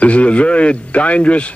This is a very dangerous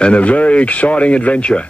and a very exciting adventure.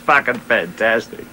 Fucking fantastic.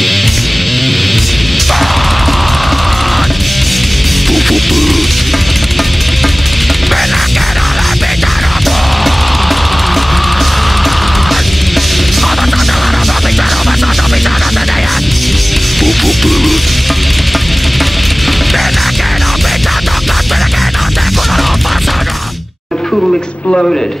The poodle exploded.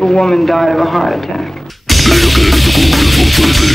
A woman died of a heart attack. Oh,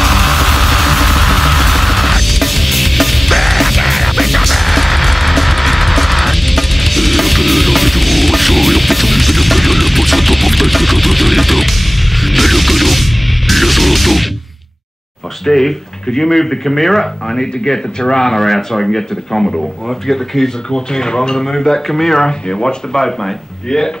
Steve, could you move the Camira? I need to get the Torana out so I can get to the Commodore. I'll have to get the keys to the Cortina, but I'm going to move that Camira. Yeah, watch the boat, mate. Yeah.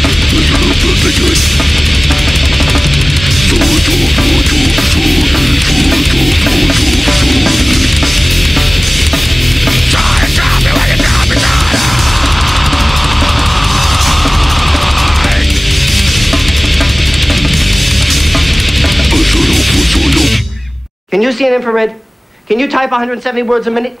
See an infrared? Can you type 170 words a minute?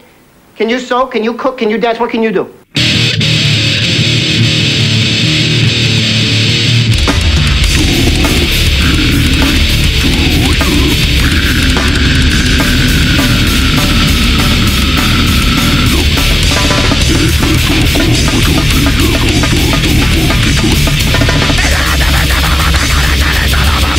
Can you sew? Can you cook? Can you dance? What can you do?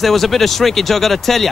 There was a bit of shrinkage, i got to tell you.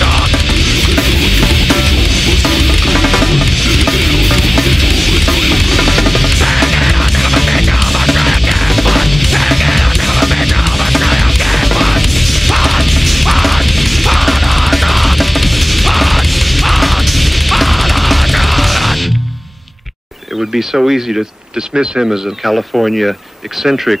So easy to dismiss him as a California eccentric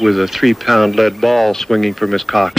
with a three pound lead ball swinging from his cock.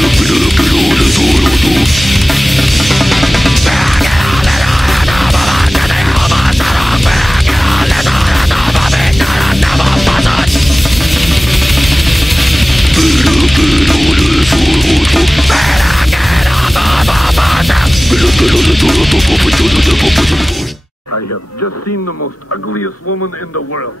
World.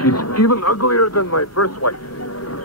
She's even uglier than my first wife.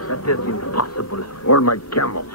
That is impossible. Or my camel.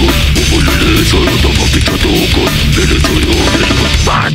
내려줘 몸을 내려줘요 너만 비켜도 곧 내려줘요 내려줘 빡!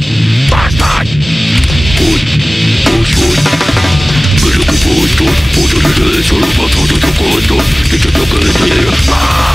빡! 빡! 굿! 굿! 굿! 매력이 굿! 굿! 모두 내려줘요 받아도 좋고 또 이제 또 끝내요 빡!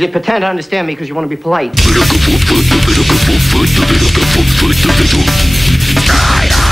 You just pretend to understand me because you want to be polite. Ah.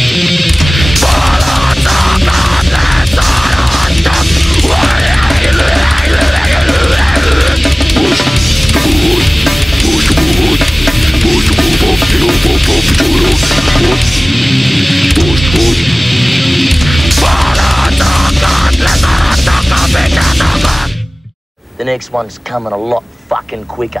Next one's coming a lot fucking quicker.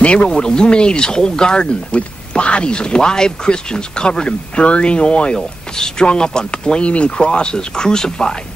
Nero would illuminate his whole garden with bodies of live Christians covered in burning oil, strung up on flaming crosses, crucified.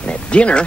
And at dinner,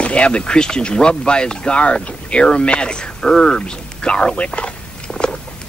he'd have the Christians rubbed by his guards with aromatic herbs and garlic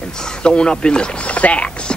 and sewn up into sacks.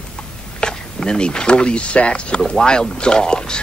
And then they'd throw these sacks to the wild dogs.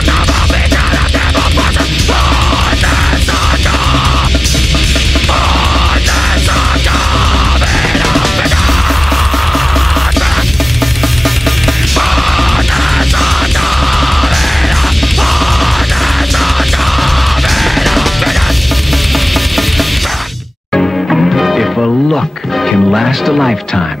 Last a lifetime.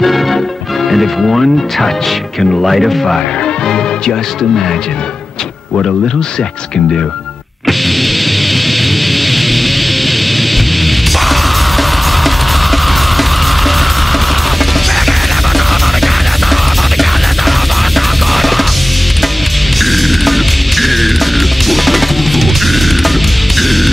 And if one touch can light a fire, just imagine what a little sex can do.